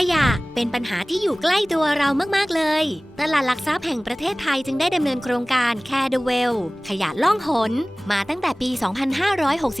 ขยะเป็นปัญหาที่อยู่ใกล้ตัวเรามาก ๆ เลย ตลาดหลักทรัพย์แห่งประเทศไทยจึงได้ดำเนินโครงการ Care the Well ขยะล่องหน มาตั้งแต่ปี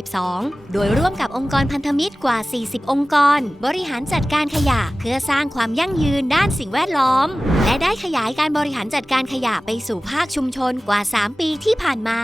2562 โดยร่วมกับองค์กรพันธมิตรกว่า 40 องค์กร บริหารจัดการขยะเพื่อสร้างความยั่งยืนด้านสิ่งแวดล้อม และได้ขยายการบริหารจัดการขยะไปสู่ภาคชุมชนกว่า 3 ปีที่ผ่านมา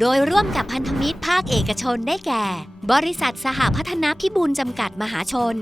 โดยร่วมกับพันธมิตรภาคเอกชนได้แก่ บริษัทสหพัฒนาพิบูลจำกัดมหาชน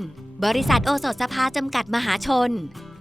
บริษัทโอสถสภาจำกัดมหาชน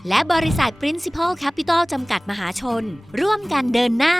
และบริษัท Principal Capital จำกัดมหาชน ร่วมกันเดินหน้า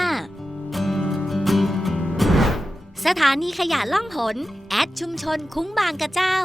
สถานีขยะล่องหน แอดชุมชนคุ้งบางกระเจ้า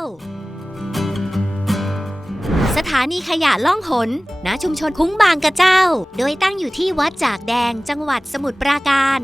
สถานีขยะล่องหนณชุมชนคุ้งบางกระเจ้า โดยตั้งอยู่ที่วัดจากแดงจังหวัดสมุทรปราการ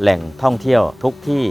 แหล่งท่องเที่ยวทุกที่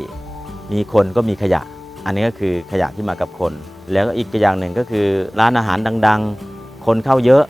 มีคนก็มีขยะ อันนี้ก็คือขยะที่มากับคน แล้วก็อีกอย่างหนึ่งก็คือร้านอาหารดังๆ คนเข้าเยอะ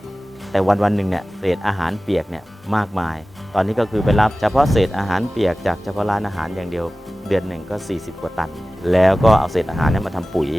แต่วันวันๆหนึ่งเนี่ยเศษอาหารเปียกเนี่ยมากมาย ตอนนี้ก็คือไปรับเฉพาะเศษอาหารเปียกจากเฉพาะร้านอาหารอย่างเดียวเดือนหนึ่งก็ 40 กว่าตัน แล้วก็เอาเศษอาหารนี่ยมาทำปุ๋ย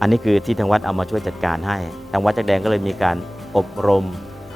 อันนี้คือที่ทางวัดเอามาช่วยจัดการให้ ทางวัดจักแดงก็เลยมีการอบรม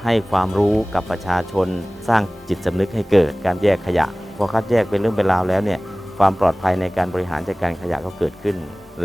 ให้ความรู้กับประชาชนสร้างจิตสำนึกให้เกิดการแยกขยะ พอคัดแยกเป็นเรื่องเป็นราวแล้วเนี่ย ความปลอดภัยในการบริหารจัดการขยะก็เกิดขึ้น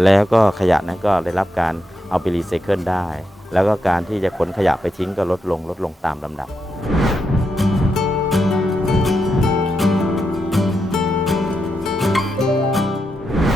แล้วก็ขยะนั้นก็ได้รับการเอาไปรีไซเคิลได้ แล้วก็การที่จะขนขยะไปทิ้งก็ลดลงลดลงตามลำดับ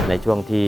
ในช่วงที่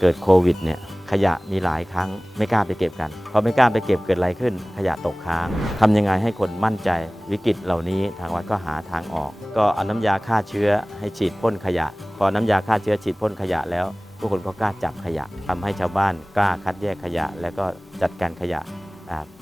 เกิดโควิดเนี่ย ขยะมีหลายครั้งไม่กล้าไปเก็บกันพอไม่กล้าไปเก็บเกิดอะไรขึ้น ขยะตกค้างทำยังไงให้คนมั่นใจวิกฤตเหล่านี้ทางวัดก็หาทางออก ก็เอาน้ำยาฆ่าเชื้อให้ฉีดพ่นขยะ พอน้ำยาฆ่าเชื้อฉีดพ่นขยะแล้วทุกคนก็กล้าจับขยะทำให้ชาวบ้านกล้าคัดแยกขยะ แล้วก็จัดการขยะ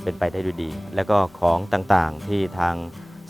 เป็นไปได้ด้วยดี แล้วก็ของต่างๆที่ทาง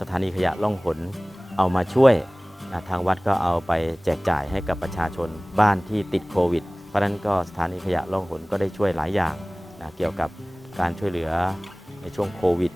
สถานีขยะล่องหนเอามาช่วยทางวัดก็เอาไปแจกจ่ายให้กับประชาชนบ้านที่ติดโควิด ราะฉะนั้นก็สถานีขยะล่องหนก็ได้ช่วยหลายอย่างนะเกี่ยวกับการช่วยเหลือในช่วงโควิด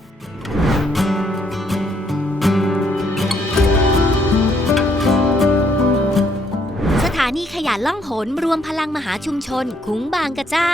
นีขยะล่องหนรวมพลังมหาชุมชนคุ้งบางกระเจ้า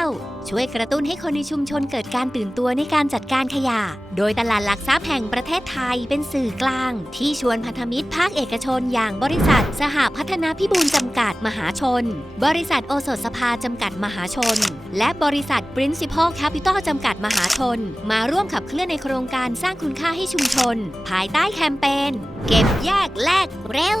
ช่วยกระตุ้นให้คนในชุมชนเกิดการตื่นตัวในการจัดการขยะ โดยตลาดหลักทรัพย์แห่งประเทศไทยเป็นสื่อกลาง ที่ชวนพันธมิตรภาคเอกชนอย่างบริษัท สหพัฒนาพิบูลจำกัดมหาชน บริษัทโอสถสภาจำกัดมหาชน และบริษัท Principal Capital จำกัดมหาชน มาร่วมขับเคลื่อนในโครงการสร้างคุณค่าให้ชุมชน ภายใต้แคมเปญเก็บแยกแลกเร็ว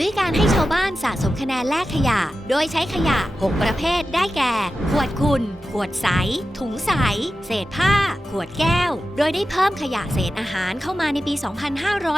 ด้วยการให้ชาวบ้านสะสมคะแนนแลกขยะ โดยใช้ขยะ 6 ประเภทได้แก่ ขวดคุณ ขวดใส ถุงใส เศษผ้า ขวดแก้ว โดยได้เพิ่มขยะเศษอาหารเข้ามาในปี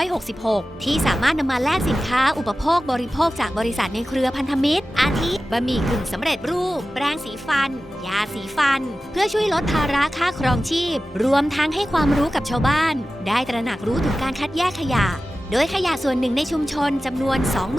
2566 ที่สามารถนำมาแลกสินค้าอุปโภคบริโภคจากบริษัทในเครือพันธมิตร อาทิบะหมี่กึ่งสำเร็จรูป แปรงสีฟัน ยาสีฟัน เพื่อช่วยลดภาระค่าครองชีพ รวมทั้งให้ความรู้กับชาวบ้าน ได้ตระหนักรู้ถึงการคัดแยกขยะ โดยขยะส่วนหนึ่งในชุมชนจำนวน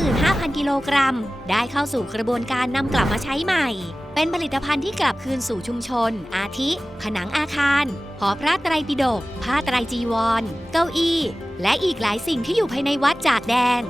25,000 กิโลกรัม ได้เข้าสู่กระบวนการนำกลับมาใช้ใหม่ เป็นผลิตภัณฑ์ที่กลับคืนสู่ชุมชน อาทิ ผนังอาคาร หอพระไตรปิฎกผ้าไตรจีวร เก้าอี้ และอีกหลายสิ่งที่อยู่ภายในวัดจากแดง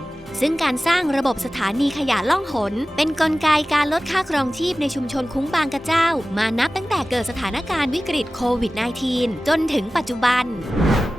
ซึ่งการสร้างระบบสถานีขยะล่องหน เป็นกลไกการลดค่าครองชีพในชุมชนคุ้งบางกระเจ้า มานับตั้งแต่เกิดสถานการณ์วิกฤตโควิด -19 จนถึงปัจจุบัน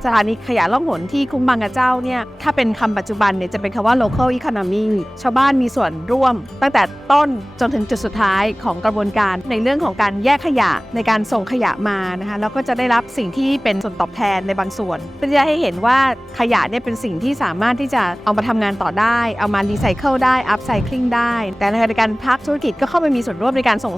สถานีขยะล่องหนที่คุ้งบางกระเจ้าเนี่ยถ้าเป็นคำปัจจุบันเนี่ยจะเป็นคำว่า local economy ชาวบ้านมีส่วนร่วม ตั้งแต่ต้นจนถึงจุดสุดท้ายของกระบวนการในเรื่องของการแยกขยะในการส่งขยะมานะคะแล้วก็จะได้รับสิ่งที่เป็นส่วนตอบแทนในบางส่วน เพื่อจะให้เห็นว่าขยะเนี่ยเป็นสิ่งที่สามารถที่จะเอามาทำงานต่อได้เอามารีไซเคิลได้อัพไซคลิงได้ แต่ในขณะเดียวกันภาคธุรกิจก็เข้ามามีส่วนร่วมในการส่ง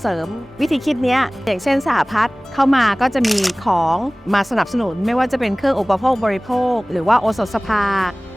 เสริม วิธีคิดนี้อย่างเช่นสหพัฒน์เข้ามาก็จะมีของมาสนับสนุน ไม่ว่าจะเป็นเครื่องอุปโภคบริโภค หรือว่าโอสถสภา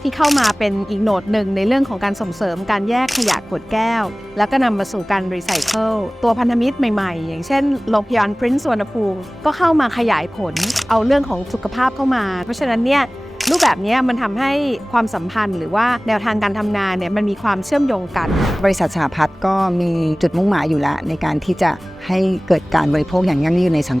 ที่เข้ามาเป็นอีกโหนดหนึ่งในเรื่องของการส่งเสริมการแยกขยะขวดแก้ว แล้วก็นำมาสู่การรีไซเคิลตัวพันธมิตรใหม่ๆ อย่างเช่นโรงพยาบาลพรินซ์สวนภูมิก็เข้ามาขยายผล เอาเรื่องของสุขภาพเข้ามา เพราะฉะนั้นเนี่ย รูปแบบนี้มันทำให้ความสัมพันธ์ หรือว่าแนวทางการทำงานเนี่ยมันมีความเชื่อมโยงกัน บริษัทสหพัฒน์ก็มีจุดมุ่งหมายอยู่แล้วในการที่จะ ให้เกิดการบริโภคอย่างยั่งยืนในสัง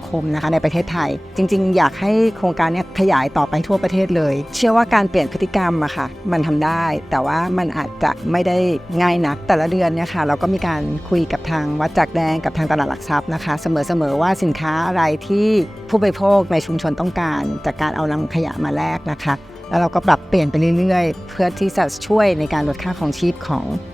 คมนะคะในประเทศไทย จริง ๆ อยากให้โครงการนี้ขยายต่อไปทั่วประเทศเลย เชื่อว่าการเปลี่ยนพฤติกรรมอะค่ะมันทำได้ แต่ว่ามันอาจจะไม่ได้ง่ายนักแต่ละเดือนเนี่ยค่ะเราก็มีการคุยกับทางวัดจักรแดงกับทางตลาดหลักทรัพย์นะคะ เสมอๆว่าสินค้าอะไรที่ผู้บริโภคในชุมชนต้องการ จากการเอานำขยะมาแลกนะคะ แล้วเราก็ปรับเปลี่ยนไปเรื่อยๆ เพื่อที่จะช่วยในการลดค่าของชีพของ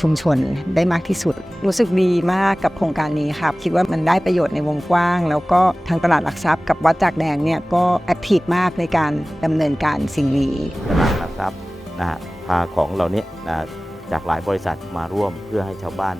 ชุมชนได้มากที่สุด รู้สึกดีมากกับโครงการนี้ครับคิดว่ามันได้ประโยชน์ในวงกว้าง แล้วก็ทางตลาดหลักทรัพย์กับวัดจากแดงเนี่ยก็แอคทีฟมากในการดำเนินการสิ่งนี้ตลาดหลักทรัพย์นะฮะพาของเหล่านี้นะจากหลายบริษัทมาร่วมเพื่อให้ชาวบ้าน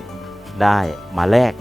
ได้มาแลก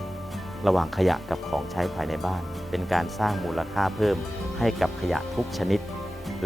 ระหว่างขยะกับของใช้ภายในบ้าน เป็นการสร้างมูลค่าเพิ่มให้กับขยะทุกชนิด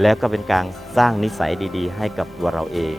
แล้วก็เป็นการสร้างนิสัยดีๆ ให้กับตัวเราเอง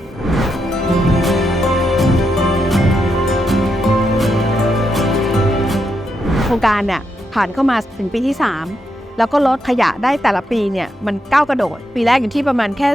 โครงการเนี่ยผ่านเข้ามาถึงปีที่ 3 แล้วก็ลดขยะได้แต่ละปีเนี่ยมันก้าวกระโดด ปีแรกอยู่ที่ประมาณแค่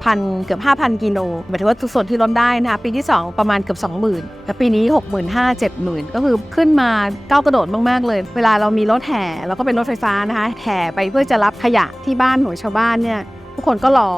4,000 เกือบ 5,000 กิโลหมายถึงว่าทุกส่วนที่ลดได้นะคะปีที่ 2 ประมาณเกือบ 20,000 แล้วปีนี้ 65,000 70,000 ก็คือขึ้นมาก้าวกระโดดมาก ๆ เลย เวลาเรามีรถแห่แล้วก็เป็นรถไฟฟ้านะคะแห่ไปเพื่อจะรับขยะที่บ้านของชาวบ้านเนี่ย ทุกคนก็รอ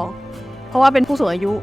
เพราะว่าเป็นผู้สูงอายุ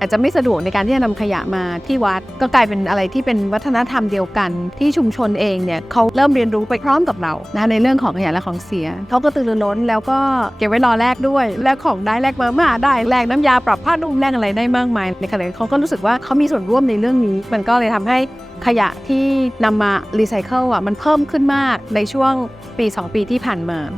อาจจะไม่สะดวกในการที่จะนำขยะมาที่วัด ก็กลายเป็นอะไรที่เป็นวัฒนธรรมเดียวกัน ที่ชุมชนเองเนี่ยเขาเริ่มเรียนรู้ไปพร้อมกับเรานะคะในเรื่องของขยะและของเสียเขาก็ตื่นรือร้นแล้วก็เก็บไว้รอแลกด้วยแลกของได้แลกมาม่าได้แลกน้ำยาปรับผ้านุ่มแลกอะไรได้มากมายในขณะที่เขาก็รู้สึกว่าเขามีส่วนร่วมในเรื่องนี้ มันก็เลยทำให้ขยะที่นำมารีไซเคิลอะมันเพิ่มขึ้นมากในช่วงปี 2 ปีที่ผ่านมา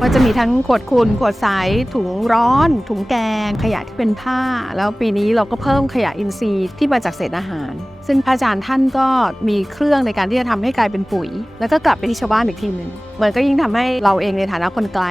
ก็จะมีทั้งขวดคุณขวดใสถุงร้อน ถุงแกง ขยะที่เป็นผ้า แล้วปีนี้เราก็เพิ่มขยะอินทรีย์ที่มาจากเศษอาหาร ซึ่งพระอาจารย์ท่านก็มีเครื่องในการที่จะทำให้กลายเป็นปุ๋ย แล้วก็กลับไปที่ชาวบ้านอีกทีหนึ่งมันก็ยิ่งทำให้เราเองในฐานะคนไกล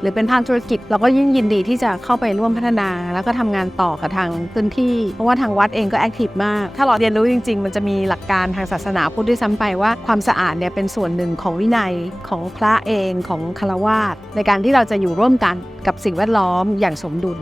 หรือเป็นภาคธุรกิจ เราก็ยิ่งยินดีที่จะเข้าไปร่วมพัฒนา แล้วก็ทำงานต่อกับทางพื้นที่ เพราะว่าทางวัดเองก็แอคทีฟมาก ถ้าเราเรียนรู้จริง ๆ มันจะมีหลักการทางศาสนาพูดด้วยซ้ำไปว่าความสะอาดเนี่ยเป็นส่วนหนึ่งของวินัยของพระเองของคารวาสในการที่เราจะอยู่ร่วมกันกับสิ่งแวดล้อมอย่างสมดุล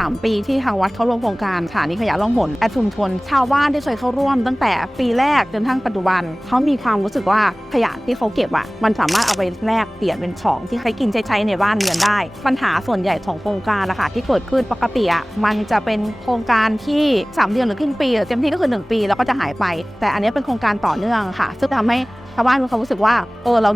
3 ปีที่ทางวัดเขาร่วมโครงการสถานีขยะล่องหนแอดชุมชนชาวบ้านที่เคยเข้าร่วมตั้งแต่ปีแรกจนทั้งปัจจุบันเขามีความรู้สึกว่าขยะที่เขาเก็บอะมันสามารถเอาไปแลกเปลี่ยนเป็นของที่ใช้กินใช้ใช้ในบ้านเรือนได้ ปัญหาส่วนใหญ่ของโครงการนะคะที่เกิดขึ้นปกติอะมันจะเป็นโครงการที่ 3 เดือนหรือครึ่งปีเต็มที่ก็คือ 1 ปีแล้วก็จะหายไป แต่อันนี้เป็นโครงการต่อเนื่องค่ะ ซึ่งทำให้ชาวบ้านมีความรู้สึกว่าเออเรา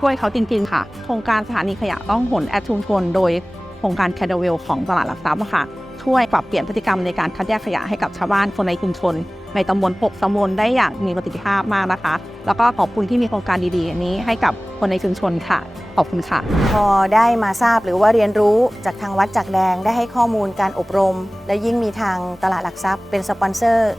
ช่วยเขาจริงๆค่ะ โครงการสถานีขยะต้องหนแอดชุมชนโดยโครงการแคดเวลของตลาดหลักทรัพย์ค่ะ ช่วยปรับเปลี่ยนพฤติกรรมในการคัดแยกขยะให้กับชาวบ้านคนในชุมชน ในตำบลปกตำบลได้อย่างมีประสิทธิภาพมากนะคะ แล้วก็ขอบคุณที่มีโครงการดีๆอันนี้ให้กับคนในชุมชนค่ะ ขอบคุณค่ะ พอได้มาทราบหรือว่าเรียนรู้จากทางวัดจากแดงได้ให้ข้อมูลการอบรม และยิ่งมีทางตลาดหลักทรัพย์ เป็นสปอนเซอร์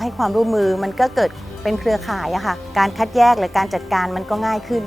ให้ความร่วมมือมันก็เกิดเป็นเครือข่ายอะค่ะ การคัดแยกหรือการจัดการมันก็ง่ายขึ้น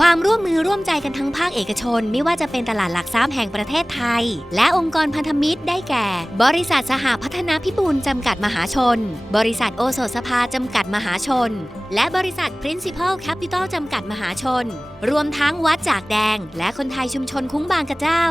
ความร่วมมือร่วมใจกันทั้งภาคเอกชน ไม่ว่าจะเป็นตลาดหลักทรัพย์แห่งประเทศไทย และองค์กรพันธมิตรได้แก่ บริษัทสหพัฒนาพิบูลจำกัดมหาชน บริษัทโอโสถสภาจำกัดมหาชน และบริษัท Principal Capital จำกัดมหาชน รวมทั้งวัดจากแดง และคนไทยชุมชนคุ้งบางกระเจ้า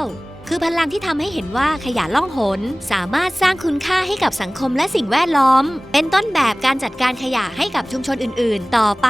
คือพลังที่ทำให้เห็นว่าขยะล่องหน สามารถสร้างคุณค่าให้กับสังคมและสิ่งแวดล้อม เป็นต้นแบบการจัดการขยะให้กับชุมชนอื่น ๆ ต่อไป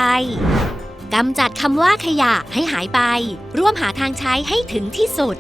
กำจัดคำว่าขยะให้หายไป ร่วมหาทางใช้ให้ถึงที่สุด